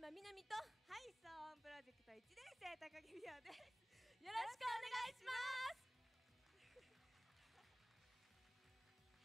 山みなみとよはい、ソーンプロジェクト1年生高木美代です。ろしくお願いします。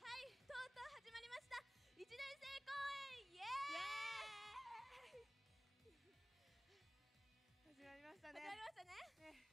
はいとうとう始まりました。1年生公演イエーイ。始まりました始まりね。ましたね。ね。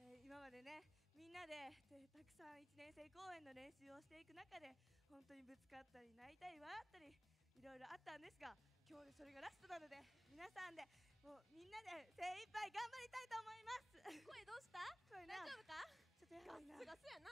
えー今までね、みんなででたくさん1年生公演の練習をしていく中で、本当にぶつかったり泣いたり笑ったりいろいろあったんですが、今日でそれがラストなので、皆さんでもうみんなで精一杯頑張りたいと思います。声どうした？大丈夫か？ちょっとやばいな。ガッツ。ガスやな。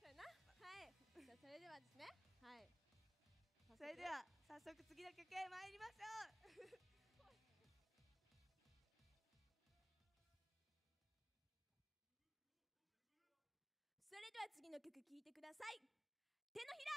やな。はい。じゃあそれではですね。はい。それでは早速次の曲へ参りましょう。それでは次の曲聴いてください。手のひら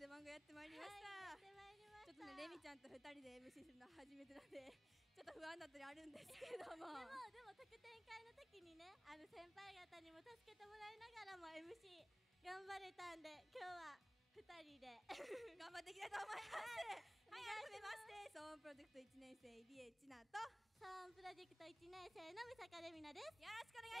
出番がやってまいりました、ちょっとねレミちゃんと2人で MC するのは初めてなんで ちょっと不安だったりあるんですけども。でもでも特典会の時にねあの先輩方にも助けてもらいながらも MC 頑張れたんで今日は2人で。頑張っていきたいと思います。はい、改めましてソーンプロジェクト1年生入江千奈と。よサーンプロジェクト1年生の三坂レミナです。ろしくお願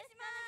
いします。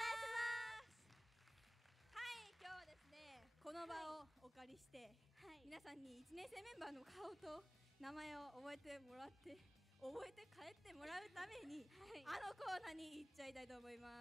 はい今日はですねこの場をお借りして、はい皆さんに1年生メンバーの顔と名前を覚えてもらって覚えて帰ってもらうために、はい。あのコーナーに行っちゃいたいと思いま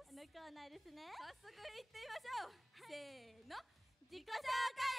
す。あのコーナーですね。早速行ってみましょう、せーの。自己紹介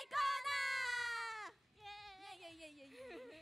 コーナー。イエーイ。いやいやいやいやいや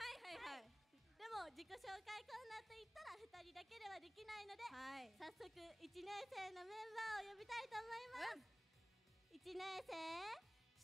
はいはいはい。でも自己紹介コーナーといったら2人だけではできないのではい。早速1年生のメンバーを呼びたいと思います、1年生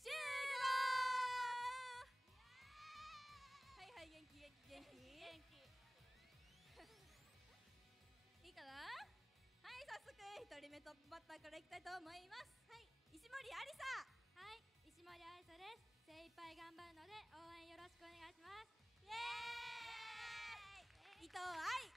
シューはいはい元気元気。元気元気いい。かなはい早速一人目トップバッターからい。きたい。と思い。ますはい。石森ありさはい、石森愛沙です。精一杯頑張るので応援よろしくお願い。します。イエーイ伊藤愛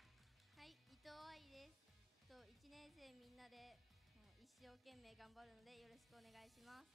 はい、伊藤愛です。と一年生みんなでもう一生懸命頑張るのでよろしくお願い。します。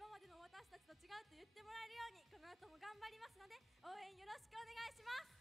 今までの私たちと違うと言ってもらえるようにこの後も頑張りますので応援よろしくお願いします。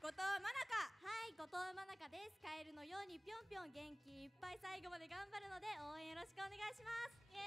後藤真中。はい後藤真中です。カエルのようにぴょんぴょん元気いっぱい最後まで頑張るので応援よろしくお願いします。イエ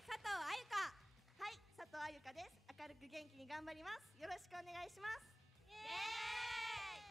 ーイ。佐藤あゆかはい佐藤あゆかです。明るく元気に頑張ります。よろしくお願いします。イエ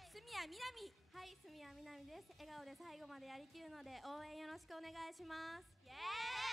ーイ。住谷みなみ。はい住谷みなみです。笑顔で最後までやりきるので応援よろしくお願いします。イエーイ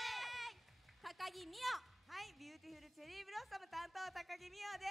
高木美はい beautiful cherry blossom 担当高木美代で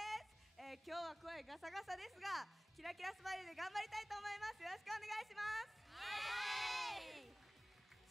す、えー今日は声ガサガサですがキラキラスマイルで頑張りたいと思います。よろしくお願いします。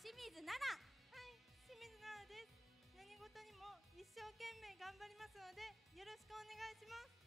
清水奈々。はい、清水奈々です。何事にも一生懸命頑張りますので、よろしくお願いします。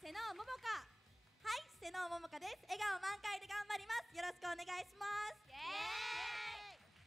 瀬野桃香。はい瀬能桃香です。笑顔満開で頑張ります。よろしくお願いします。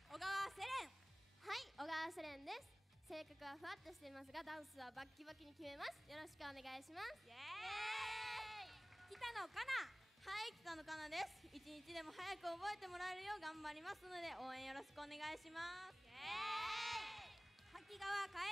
小川セレン。はい小川セレンです。性格はふわっとしていますがダンスはバッキバキに決めます。よろしくお願いします。イエーイ。北野かな？はい北野かなです。一日でも早く覚えてもらえるよう頑張りますので応援よろしくお願いします。イエーイ。滝川楓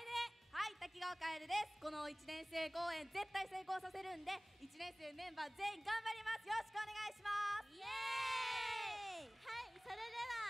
はい滝川楓です。この1年生公演絶対成功させるんで1年生メンバー全員頑張ります。よろしくお願いします。イエーイ。はいそれでは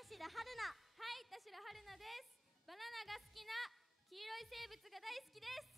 田代春菜。はい、田代春菜です。バナナが好きな黄色い生物が大好きです。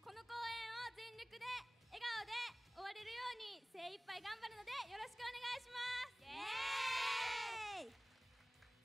この公演を全力で笑顔で終われるように精一杯頑張るのでよろしくお願いします。イエーイ。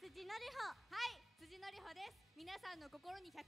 辻のりほはい辻のりほです。皆さんの心に100%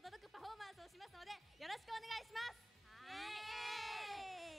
届くパフォーマンスをしますのでよろしくお願いします。イ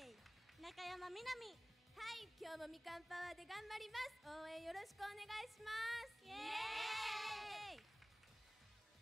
エーイ。中山みなみはい今日もみかんパワーで頑張ります。応援よろしくお願いします。イエー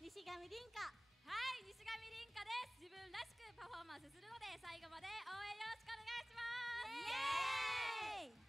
イ。西上凛香。はい、西上凛香です。自分らしくパフォーマンスするので最後まで応援よろしくお願いします。イエーイ。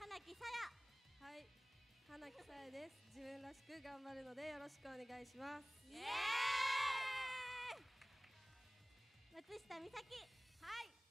花木さや。はい花木さやです。自分らしく頑張るのでよろしくお願いします。イエーイ。松下美咲。はい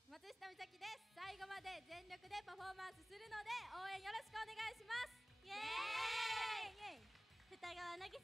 松下美咲です。最後まで全力でパフォーマンスするので応援よろしくお願いします。イエーイ。イエーイ二川渚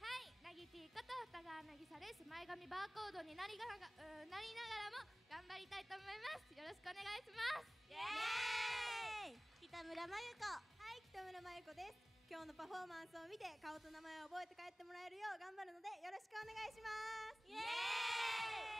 はい、なぎてぃこと深川なぎさです。前髪バーコードになりががうーなりながらも頑張りたいと思います。よろしくお願いします。イエーイ。北村真由子。はい。北村真由子です。今日のパフォーマンスを見て顔と名前を覚えて帰ってもらえるよう頑張るのでよろしくお願いします。イエーイ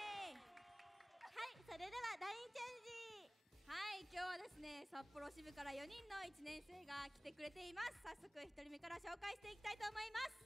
はいそれではラインチェンジ。はい今日はですね札幌支部から4人の1年生が来てくれています。早速1人目から紹介していきたいと思います。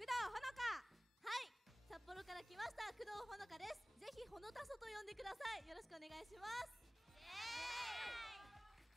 工藤ほのか。はい札幌から来ました工藤ほのかです。ぜひほのたそと呼んでください。よろしくお願いします。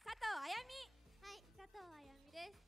佐藤あやみ。はい、佐藤あやみです。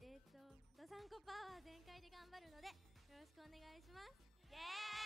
えっ、と、ドサンコパワー全開で頑張るのでよろしくお願いします。イエーイ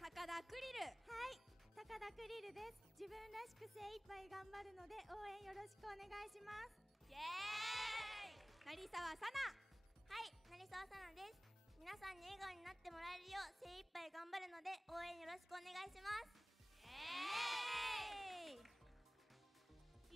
高田クリル。はい高田クリルです。自分らしく精一杯頑張るので応援よろしくお願いします。イエーイ。成沢さな。はい成沢さなです。皆さんに笑顔になってもらえるよう精一杯頑張るので応援よろしくお願いします。イエーイ。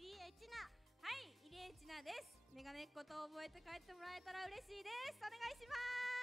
入江千奈。はい入江千奈です。メガネっ子と覚えて帰ってもらえたら嬉しいです。お願いします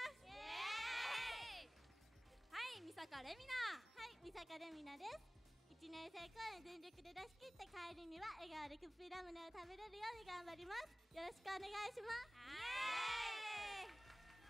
い三坂レミナはい三坂レミナです。1年生公演全力で出し切って帰りには笑顔でクッピーラムネを食べれるように頑張ります。よろしくお願いします。はい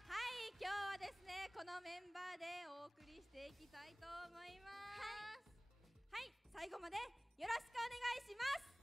はい今日はですねこのメンバーでお送りしていきたいと思います。はい、最後までよろしくお願いします。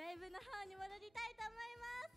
ライブの方に戻りたいと思います。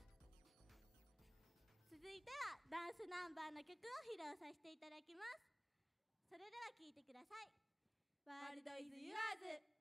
続いてはダンスナンバーの曲を披露させていただきます。それでは聴いてください。ワールドイズユアーズ。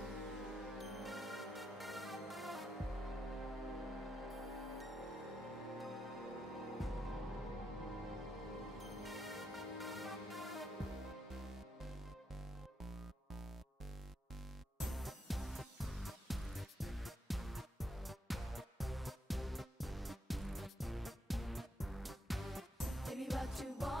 to walk.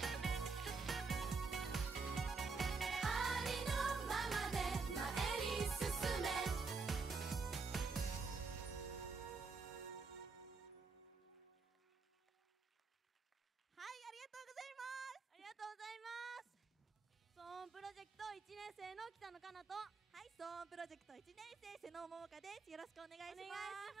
生の北野かなとはい騒音プロジェクト1年生瀬野桃香ですよろしくお願いします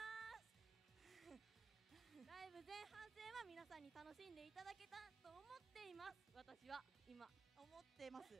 ライブ前半戦は皆さんに楽しんでいただけたと思っています私は今思ってます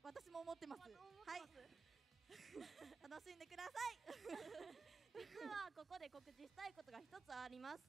私も思ってますはい楽しんでください実はここで告知したいことが一つあります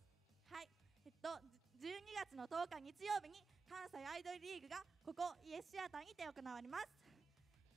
はいえっと12月の10日日曜日に関西アイドルリーグがここイエスシアターにて行われます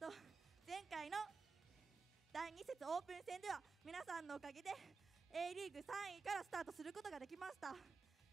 と前回の第2節オープン戦では皆さんのおかげで A リーグ3位からスタートすることができました。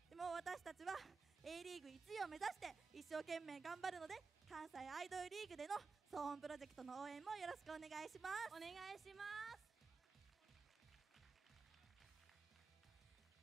でも私たちは A リーグ1位を目指して一生懸命頑張るので関西アイドルリーグでの騒音プロジェクトの応援もよろしくお願いします。お願いします。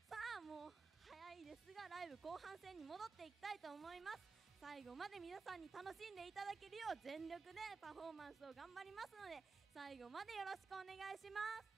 さあもう早いですがライブ後半戦に戻っていきたいと思います。最後まで皆さんに楽しんでいただけるよう全力でパフォーマンスを頑張りますので最後までよろしくお願いします。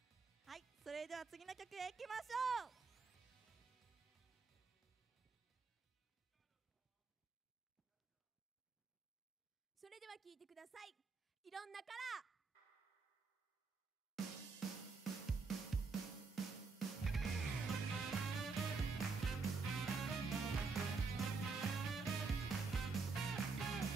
はいそれでは次の曲へ行きましょう。それでは聞いてください。いろんなカラー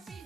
しい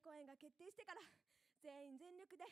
公演が決定してから全員全力で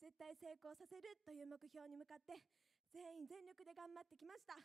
絶対成功させるという目標に向かって全員全力で頑張ってきました。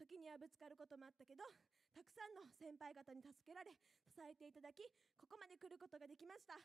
時にはぶつかることもあったけどたくさんの先輩方に助けられ支えていただきここまで来ることができました。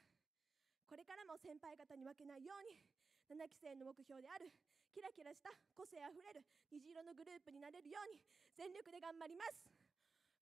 これからも先輩方に負けないように7期生の目標であるキラキラした個性あふれる虹色のグループになれるように全力で頑張ります。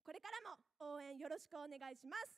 これからも応援よろしくお願いします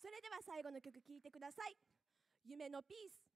それでは最後の曲聴いてください。夢のピース。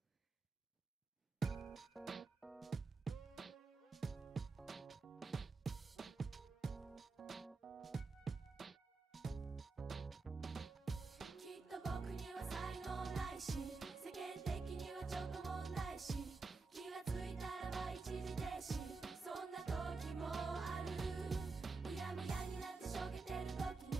きっと僕には才能ないし世間的にはちょっとも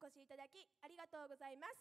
お越しいただきありがとうございます。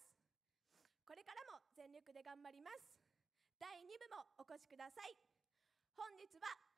これからも全力で頑張ります。第2部もお越しください。本日は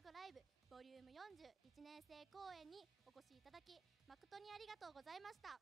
ト放課後ライブボリューム401年生公演にお越しいただき誠にありがとうございました。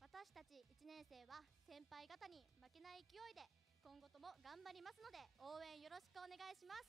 私たち1年生は先輩方に負けない勢いで今後とも頑張りますので応援よろしくお願いします。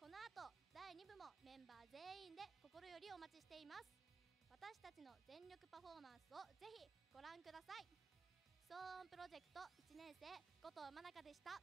この後第2部もメンバー全員で心よりお待ちしています。私たちの全力パフォーマンスをぜひご覧ください。騒音プロジェクト1年生後藤真中でした。